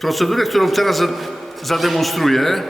Procedurę, którą teraz za- zademonstruję,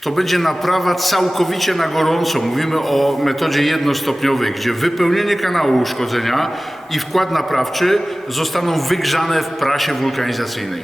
to będzie naprawa całkowicie na gorąco. Mówimy o metodzie jednostopniowej, gdzie wypełnienie kanału uszkodzenia i wkład naprawczy zostaną wygrzane w prasie wulkanizacyjnej.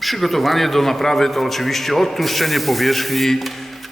Przygotowanie do naprawy to oczywiście odtłuszczenie powierzchni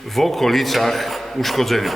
w okolicach uszkodzenia.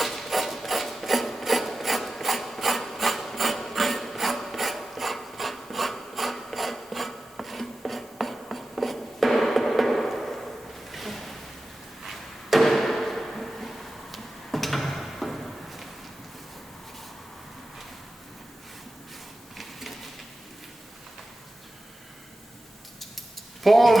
Po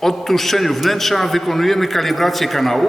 odtłuszczeniu wnętrza wykonujemy kalibrację kanału.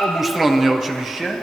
Obustronnie oczywiście.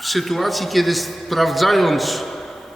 W sytuacji, kiedy sprawdzając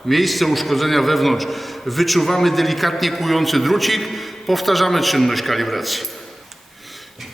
miejsce uszkodzenia wewnątrz, wyczuwamy delikatnie kłujący drucik, powtarzamy czynność kalibracji.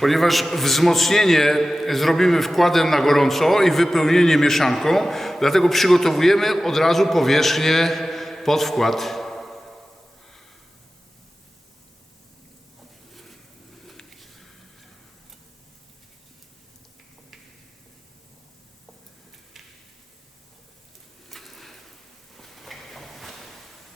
Ponieważ wzmocnienie zrobimy wkładem na gorąco i wypełnienie mieszanką, dlatego przygotowujemy od razu powierzchnię pod wkład.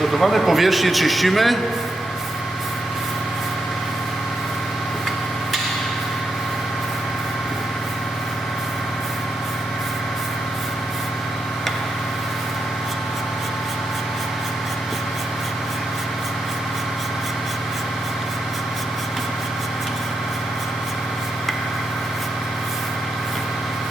Przygotowane powierzchnie czyścimy.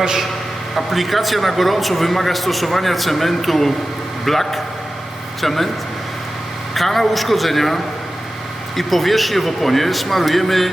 Ponieważ aplikacja na gorąco wymaga stosowania cementu black cement, kanał uszkodzenia i powierzchnię w oponie smarujemy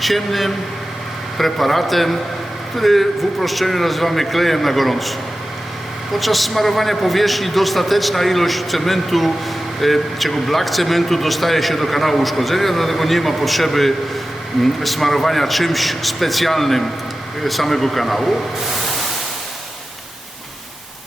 ciemnym preparatem, który w uproszczeniu nazywamy klejem na gorąco. Podczas smarowania powierzchni dostateczna ilość cementu, e, czego black cementu dostaje się do kanału uszkodzenia, dlatego nie ma potrzeby mm, smarowania czymś specjalnym samego kanału.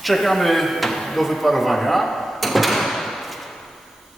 Czekamy do wyparowania.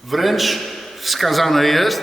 Wręcz wskazane jest,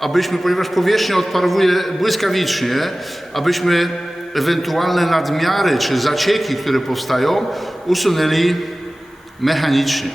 abyśmy, ponieważ powierzchnia odparowuje błyskawicznie, abyśmy ewentualne nadmiary czy zacieki, które powstają, usunęli mechanicznie.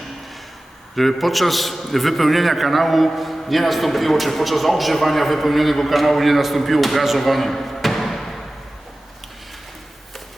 Żeby podczas wypełnienia kanału nie nastąpiło, czy podczas ogrzewania wypełnionego kanału nie nastąpiło gazowanie.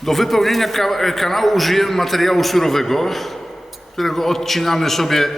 Do wypełnienia ka- kanału użyjemy materiału surowego, którego odcinamy sobie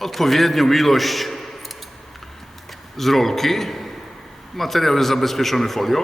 odpowiednią ilość z rolki. Materiał jest zabezpieczony folią.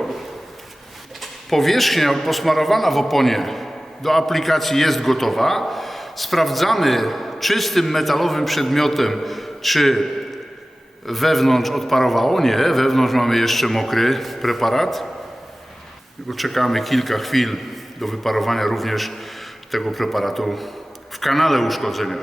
Powierzchnia posmarowana w oponie do aplikacji jest gotowa. Sprawdzamy czystym metalowym przedmiotem, czy wewnątrz odparowało. Nie, wewnątrz mamy jeszcze mokry preparat. Tylko czekamy kilka chwil do wyparowania również tego preparatu w kanale uszkodzenia.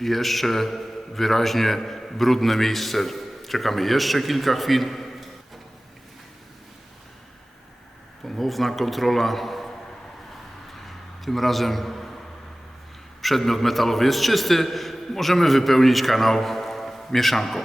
I jeszcze wyraźnie brudne miejsce. Czekamy jeszcze kilka chwil. Ponowna kontrola. Tym razem przedmiot metalowy jest czysty. Możemy wypełnić kanał mieszanką.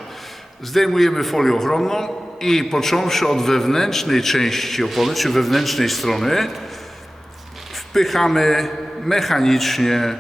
Zdejmujemy folię ochronną i począwszy od wewnętrznej części opony, czy wewnętrznej strony, wpychamy mechanicznie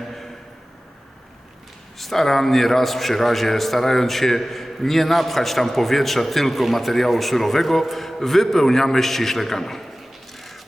starannie, raz przy razie, starając się nie napchać tam powietrza, tylko materiału surowego, wypełniamy ściśle kanał.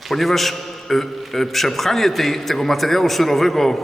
Ponieważ y, y, przepchanie tej, tego materiału surowego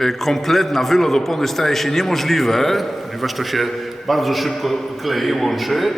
y, komplet na wylot opony staje się niemożliwe, ponieważ to się bardzo szybko klei, łączy,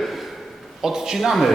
odcinamy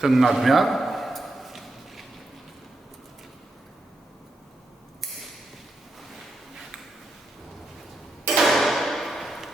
ten nadmiar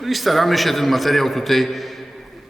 i staramy się ten materiał tutaj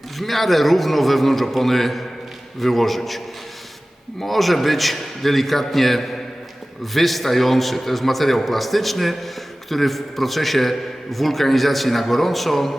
w miarę równo wewnątrz opony wyłożyć. Może być delikatnie wystający. To jest materiał plastyczny, który w procesie wulkanizacji na gorąco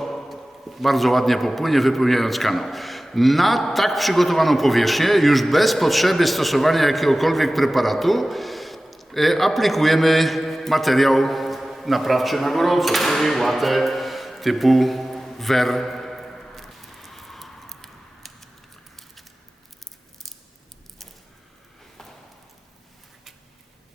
bardzo ładnie popłynie, wypełniając kanał. Na tak przygotowaną powierzchnię, już bez potrzeby stosowania jakiegokolwiek preparatu, y, aplikujemy materiał naprawczy na gorąco, czyli łatę typu WER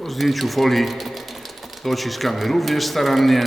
Po zdjęciu folii dociskamy również starannie.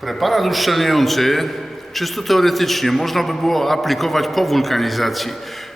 Preparat uszczelniający czysto teoretycznie można by było aplikować po wulkanizacji,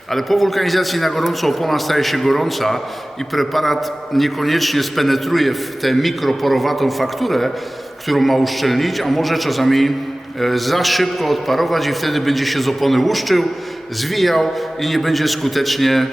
ale po wulkanizacji na gorąco opona staje się gorąca i preparat niekoniecznie spenetruje w tę mikroporowatą fakturę, którą ma uszczelnić, a może czasami e, za szybko odparować i wtedy będzie się z opony łuszczył, zwijał i nie będzie skutecznie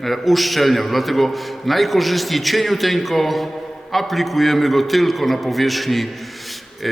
e, uszczelniał. Dlatego najkorzystniej cieniuteńko aplikujemy go tylko na powierzchni e,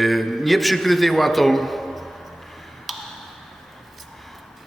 nieprzykrytej łatą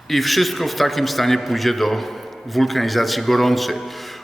i wszystko w takim stanie pójdzie do wulkanizacji gorącej.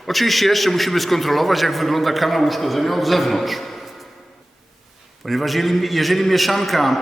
Oczywiście jeszcze musimy skontrolować, jak wygląda kanał uszkodzenia od zewnątrz. Ponieważ jeżeli, mieszanka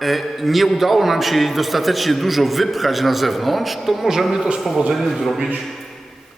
e, nie udało nam się jej dostatecznie dużo wypchać na zewnątrz, to możemy to z powodzeniem zrobić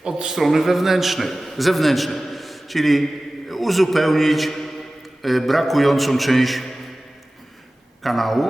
od strony wewnętrznej, zewnętrznej. Czyli uzupełnić e, brakującą część kanału,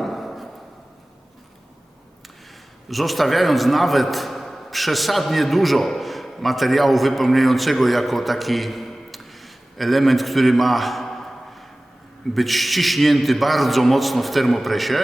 zostawiając nawet przesadnie dużo materiału wypełniającego jako taki element, który ma być ściśnięty bardzo mocno w termopresie.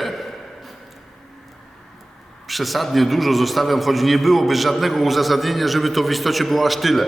Przesadnie dużo zostawiam, choć nie byłoby żadnego uzasadnienia, żeby to w istocie było aż tyle.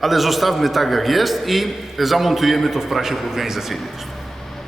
Ale zostawmy tak jak jest i zamontujemy to w prasie organizacyjnej.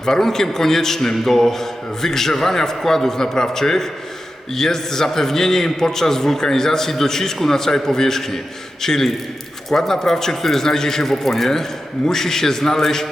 Warunkiem koniecznym do wygrzewania wkładów naprawczych jest zapewnienie im podczas wulkanizacji docisku na całej powierzchni. Czyli wkład naprawczy, który znajdzie się w oponie, musi się znaleźć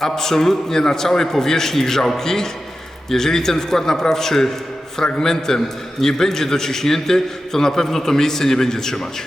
absolutnie na całej powierzchni grzałki. Jeżeli ten wkład naprawczy fragmentem nie będzie dociśnięty, to na pewno to miejsce nie będzie trzymać.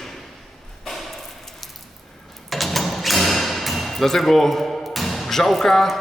Dlatego grzałka,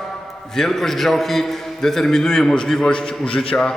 wielkość grzałki determinuje możliwość użycia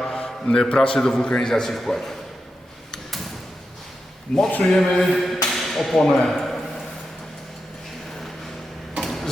e, pracy do wulkanizacji wkładu. Mocujemy oponę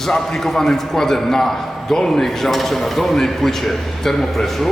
zaaplikowanym wkładem na dolnej grzałce, na dolnej płycie termopresu,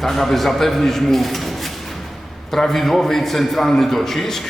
tak aby zapewnić mu prawidłowy i centralny docisk.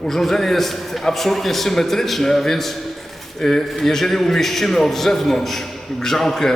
Urządzenie jest absolutnie symetryczne, a więc y, jeżeli umieścimy od zewnątrz grzałkę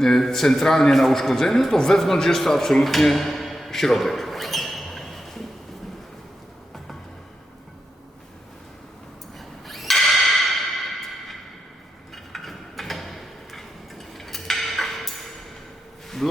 y, centralnie na uszkodzeniu, to wewnątrz jest to absolutnie środek.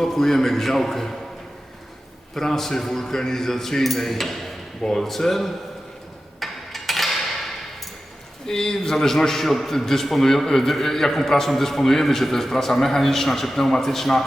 Blokujemy grzałkę prasy wulkanizacyjnej bolcem. I w zależności od dysponują- dy- jaką prasą dysponujemy, czy to jest prasa mechaniczna, czy pneumatyczna,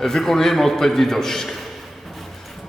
wykonujemy odpowiedni docisk.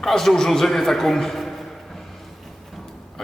Każde urządzenie taką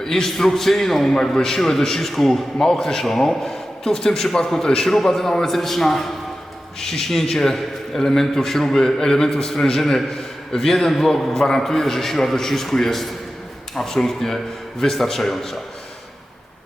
instrukcyjną jakby siłę docisku ma określoną. Tu w tym przypadku to jest śruba dynamometryczna, ściśnięcie elementów śruby, elementów sprężyny w jeden blok gwarantuje, że siła docisku jest absolutnie wystarczająca.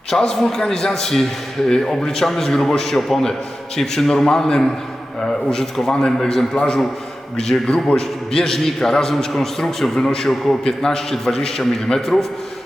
Czas wulkanizacji y, obliczamy z grubości opony, czyli przy normalnym e, użytkowanym egzemplarzu, gdzie grubość bieżnika razem z konstrukcją wynosi około 15-20 mm,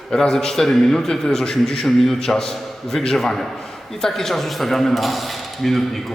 razy 4 minuty to jest 80 minut czas wygrzewania. I taki czas ustawiamy na minutniku.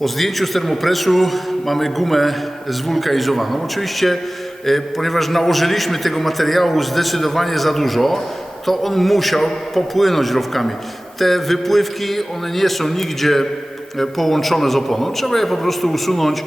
Po zdjęciu z termopresu mamy gumę zwulkanizowaną. Oczywiście, e, ponieważ nałożyliśmy tego materiału zdecydowanie za dużo, to on musiał popłynąć rowkami. Te wypływki, one nie są nigdzie e, połączone z oponą. Trzeba je po prostu usunąć e,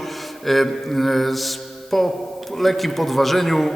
po lekkim podważeniu.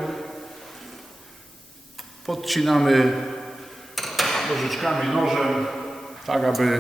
Podcinamy nożyczkami, nożem, tak aby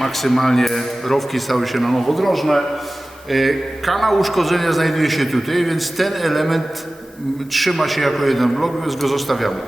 maksymalnie rowki stały się na nowo drożne. E, Kanał uszkodzenia znajduje się tutaj, więc ten element trzyma się jako jeden blok, więc go zostawiamy.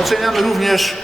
Oceniamy również,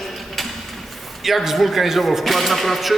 jak zwulkanizował wkład naprawczy.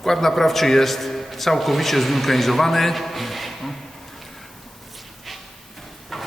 Wkład naprawczy jest całkowicie zwulkanizowany.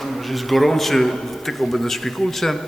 Ponieważ jest gorący, tylko będę szpikulcem.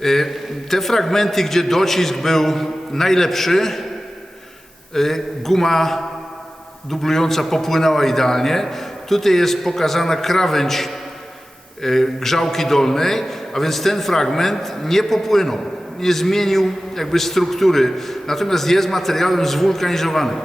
Y, Te fragmenty, gdzie docisk był najlepszy, y, guma dublująca popłynęła idealnie. Tutaj jest pokazana krawędź y, grzałki dolnej, a więc ten fragment nie popłynął, nie zmienił jakby struktury, natomiast jest materiałem zwulkanizowanym.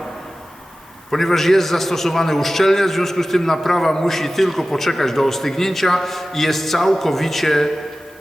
Ponieważ jest zastosowany uszczelniacz, w związku z tym naprawa musi tylko poczekać do ostygnięcia i jest całkowicie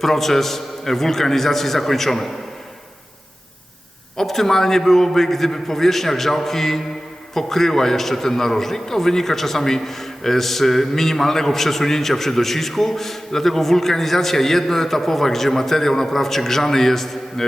proces wulkanizacji zakończony. Optymalnie byłoby, gdyby powierzchnia grzałki pokryła jeszcze ten narożnik. To wynika czasami e, z minimalnego przesunięcia przy docisku, dlatego wulkanizacja jednoetapowa, gdzie materiał naprawczy grzany jest e,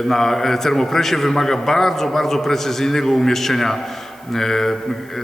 e, na termopresie, wymaga bardzo, bardzo precyzyjnego umieszczenia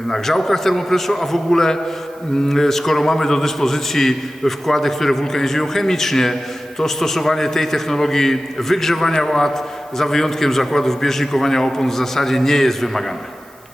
na grzałkach termopresu, a w ogóle mm, skoro mamy do dyspozycji wkłady, które wulkanizują chemicznie, to stosowanie tej technologii wygrzewania ład za wyjątkiem zakładów bieżnikowania opon w zasadzie nie jest wymagane.